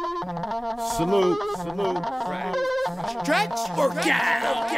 Salute, salute. Stretch, work out.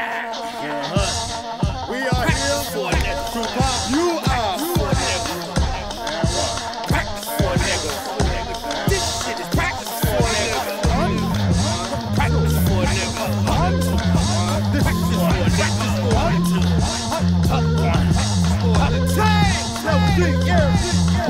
We are here For pop you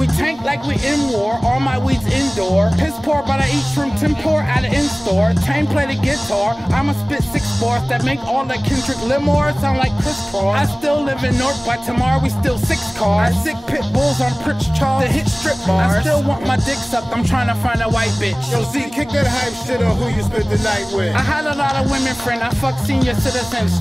We tank like we in war, all my weeds indoor. Piss poor, but I eat shrimp tempura at an in-store. Tame play the guitar, I'ma spit six bars that make all that Kendrick Lamar sound like Chris Cross. I still live in North, by tomorrow we still six cars. I sick pit bulls on Prince Charles, the hit strip bars. I still want my dick sucked, I'm trying to find a white bitch. Yo, Z, kick that hype shit on who you spent the night with. I had a lot of women friends. I fuck senior citizens.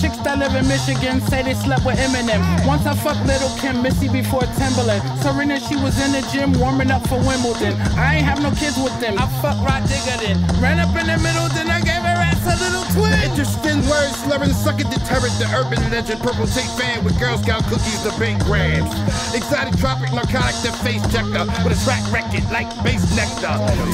Chicks that live in Michigan say they slept with Eminem. Once I fucked Little Kim, Missy before Timbaland. Serena, she was in the gym warming up for Wimbledon. I ain't have no kids with them. I fuck Rod Digger then. Ran up in the middle, then I gave her ass a little twin. Interesting words, slurring, sucking, deterrent. The urban legend, purple tape fan with Girl Scout cookies, the bait grabs. Exotic, tropic, narcotic, the face checker. With a track record like bass nectar.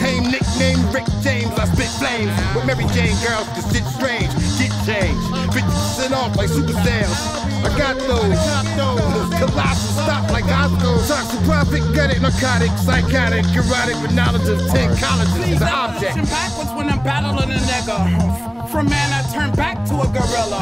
Tame nickname Rick James, I spit flames. With Mary Jane girls, cause shit strange. Get change. 50% off like super sales. I got those. Those colossal stop like Osco. Profit, gutted, narcotic, psychotic, erotic, with knowledge of 10 colleges. The object. Pushing backwards when I'm battling a nigga. From man, I turn back to a gorilla.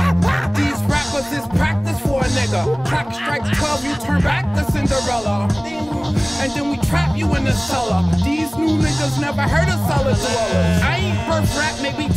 These rappers is practice for a nigga. Clock strike 12, you turn back to Cinderella. And then we trap you in the cellar. These new niggas never heard of solid dwellers. I ain't birth rap, maybe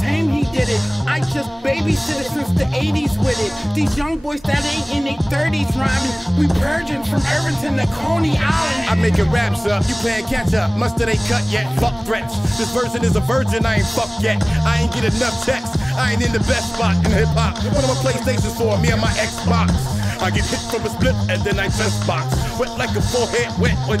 It. I just babysit it since the 80s with it. These young boys that ain't in their 30s rhyming. We purging from Irvington to Coney Island. I'm making raps up, you playing catch up. Mustard ain't cut yet, fuck threats. This version is a virgin, I ain't fucked yet. I ain't get enough checks, I ain't in the best spot in hip hop. One of my PlayStations for me and my Xbox. I get hit from a split and then I test box. Wet like a forehead, wet with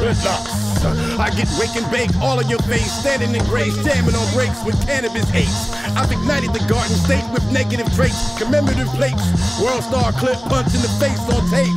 dreadlocks. I get wake and bake all in your face, standing in grace, jamming on breaks with cannabis hates. I've ignited the garden state with negative traits, commemorative plates, world star clip punch in the face on tape.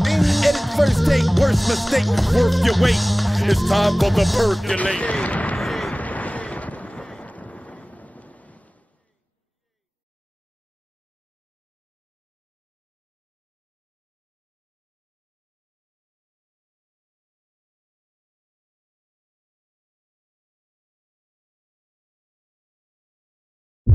Edit first take, worst mistake, worth your weight. It's time for the percolate.